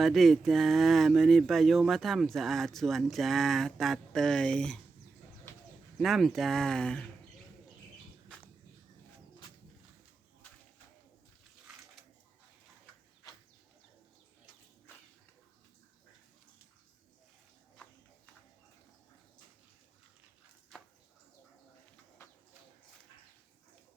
วัสดีจ้ามื่อนี้ประโยมาทำสะอาดสวนจ้า ตัดเตยน้ำจ้า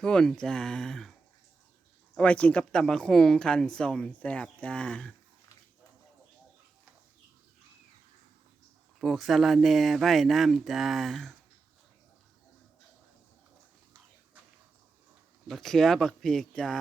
ทุ่นจ้า เอาไว้กินกับตำบักฮงคันสมแซ่บจ้า ลูกสะระแหน่ไว้น้ำจ้าบักเขือบักพีกจ้า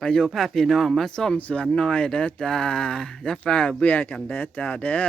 ประโยชน์พาพพี่น้องมาส้มสวนน้อยเด้อจ้าอย่าฟ้าเบื่อกันเด้อจ้าเด้อ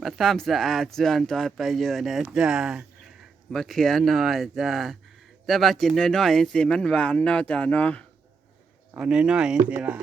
มาทำสะอาดสวนต่อประโยชน์นะจ้าบักเขือน้อยจ้าแต่ว่ากินน้อยๆเองสิมันหวานเนาะจ้าเนาะ เอาน้อยๆเองสิล่ะ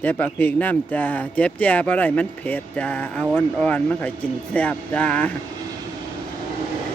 เจ็บปากพีกน้ำจ้าเจ็บแจ้บ่ได้มันเผ็ดจ้าเอาอ่อนๆมันค่อยกินแซ่บจ้า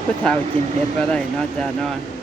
ผู้เฒ่ากินเผ็ดบ่ได้เนาะจ้าเนาะ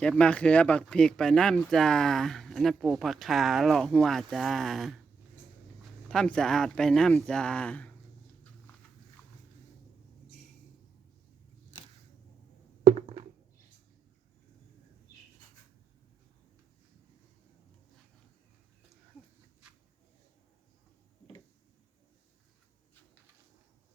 เจ็บมาเขือบักพริกไปน้ำจ้าอันนั้นปลูกผักขาหล่อหัวจ้าทำสะอาดไปน้ำจ้า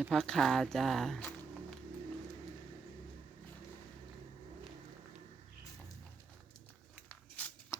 ในผักขาจ้า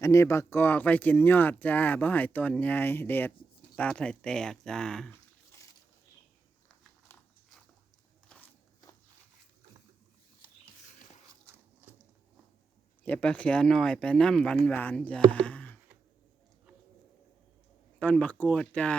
อันนี้บักกอกไว้กินยอดจ้าบ่ให้ต้นใหญ่เด็ดตาไถ่แตกจ้าเก็บปลาเขือหน่อยไปน้ำหวานหวานๆจ้าต้นบักโกดจ้า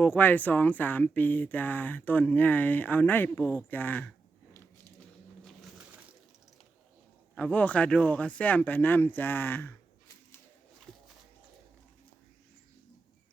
ลูกไว้สองสามปีจ้าต้นใหญ่เอาในปลูกจ้าอะโวคาโดก็แซมไปน้ำจ้า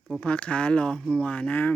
ปลูกผักขาหล่อหัวน้ำ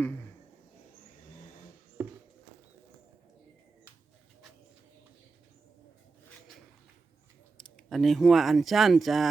อันนี้หัวอันชันจ้า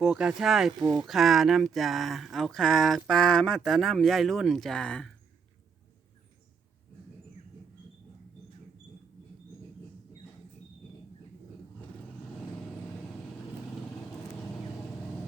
ปลูกกระชายปลูกคาน้ำจ้าเอาคาปลามาตะน้ำย่ายรุ่นจ้า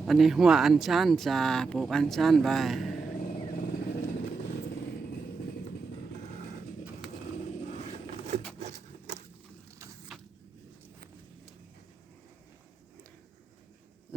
อันนี้หัวอันชันจ้าปลูกอันชันไว้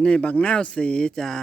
นนี้บักนาวสีจ้า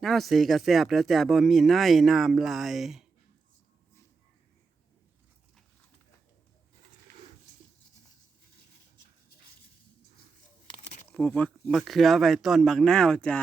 หน้าวสีกระแสบแล้วจ้าบ่มีไน้น้ำลายปลูกบักบักเขือไว้ต้นบักนาวจ้า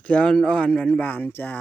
กเขืออ่อนๆหวานๆจ้า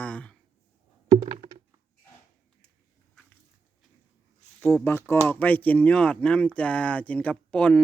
ปลูกบักอกไว้กินยอดน้ำจ้ากินกับปน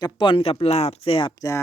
กับปนกับลาบแซบจ้า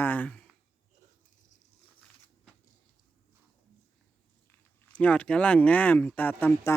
ยอดกระล่างงาม ตาตำต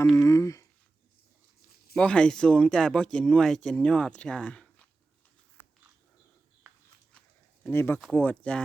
ำบ่ให้สูงจ้าบ่กินหน่วยกินยอดค่ะ อั นี่บักโกดจ้า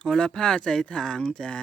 โหระพาใส่ถางจ้า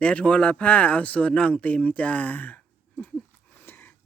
แดดโหระผ้าเอาส่วนน้องติมจ้า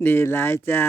ดีหลายจ้า